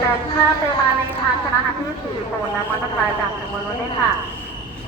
เดินข้ามไปมาในทางชนะที่สี่โซนนะมันตรายจากขบวนรถด้วยค่ะ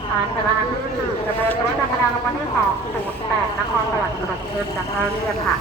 ทางชนะที่สี่จะเดินรถธรรมดาขบวนที่สองศูนย์แปดนครสวรรค์กรุงเทพจากท่าเรือค่ะ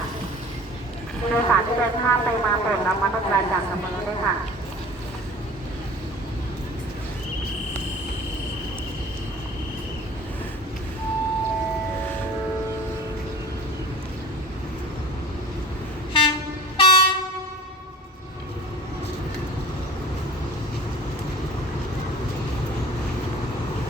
โดยสารที่เดินข้ามไปมาเปิดน้ำมันตรายจากขบวนรถด้วยค่ะ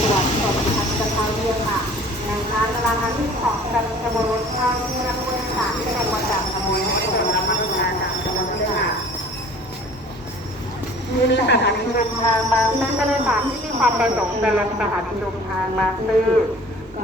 ส่วนสมพันธ์กระเทาเรียค่ะในทางเวลาครั้งที่สองเป็นขบวนรถเข้าที่รับผู้โดยสารที่ลงมาจากขบวนรถโดยรับมาตรการจากขบวนรถด้วยค่ะมีสถานีลง ทางบางซื่อผู้โดยสารที่มีความประสงค์จะลงสถานีลงทางบางซื่อ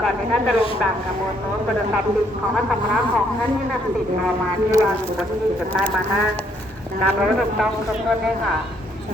ก่อนที่ท่านจะลงจากขบวนรถบริษัทลิงของท่านสัมภาของท่านที่นำติดรอมาที่วางอยู่บนที่จะได้มานั่งนำรถถูกต้องครบถ้วนด้วยค่ะ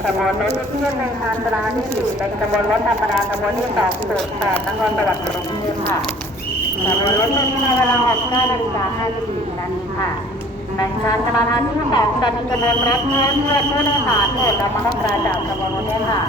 ขบวนรถที่เที่ยวในทางตราที่สี่เป็นขบวนรถธรรมดาขบวนที่สองสุดแปดนครสวรรค์กรุงเทพค่ะขบวนรถเที่ยวในเวลา6นาฬิกา54นาทีค่ะ ในกางตราที่สองจะมีขบวนรถเพื่อเพื่อผู้โดยสารโปรดระมัดระวังจากขบวนรถด้วยค่ะ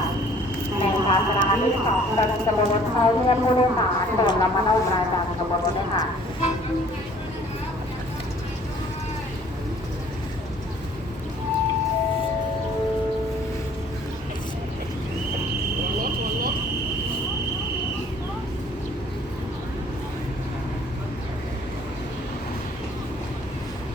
ในกางตราที่สองจะมีขบวนรถเข้าเพื่อผู้โดยสารโปรดระมัดระวังจากขบวนรถด้วยค่ะ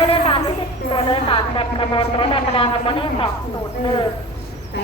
เมื่อเราไปในสามที่ตัวโดยสารกับขบวนรถธรรมดาขบวนที่สองศูนย์หนึ่ง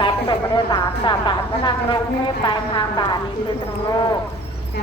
รับส่งผู้โดยสารจากบาทพนังกรุงเทพไปทางบาทพิษณุโลก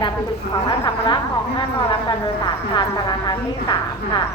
นำสิทธิของและสัมภาระของท่านรอรับการโดยสารทางธนาคารที่สามค่ะ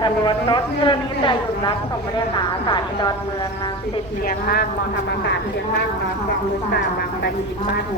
ขบวนรถเรือนี้จะหยุดรับส่งผู้โดยสารสายดอนเมืองรังสิตเชียงรากมอธรรมศาสตร์เชียงรากนอร์ทบางมุกดาบางปะอินบ้านโพ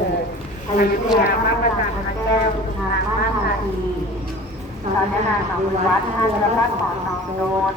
อยุธยาบ้านประจันพระแก้วสุพรรณบ้านนา ทีตอนนี้นางสองวัดท่านและบ้านขอสองโดน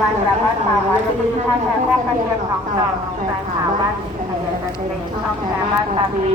บ้านจากบ้านป่าวัดที่ท่านแค่พวกกระเทียมสองดอกสายขาวบ้านเฉลียตะเตงช่องแค่บ้านตาบี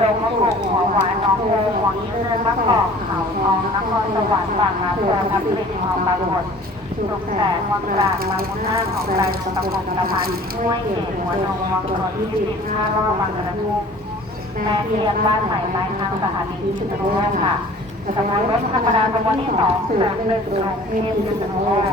ลงมะกรูดหัวหวานน้องโพหัวนี้เลื่อนมะกอกเขาทองนครสวรรค์บางนาเพื่อทับลิงของบางบดสุขแสงวังกลางบางมุนาของการตะกงละพันห้วยเกศหัวนงวังกรที่สิบห้ารอบบางกระทุกแม่เทียนบ้านใหม่ไม้ทางสถานีที่สุดโลกค่ะ ขบวนรถธรรมดาเป็นวันที่สองสื่อหนึ่งกรุงเทพสุดโลก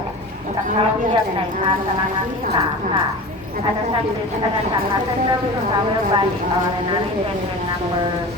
จากท่าเรียกในทางสมาธิที่สามค่ะอาจารย์ชัยเป็นอาจารย์จากนักเส้นเลืองที่ทำเรื่องไปเออในนั้นเป็นเป็นนางเบอร์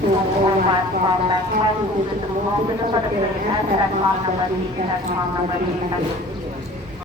สุงโอวัดความแบงแค่สุดสุดโลกที่ต้องปฏิบัติได้แต่ความนำบดีแต่ความนำบดีกัน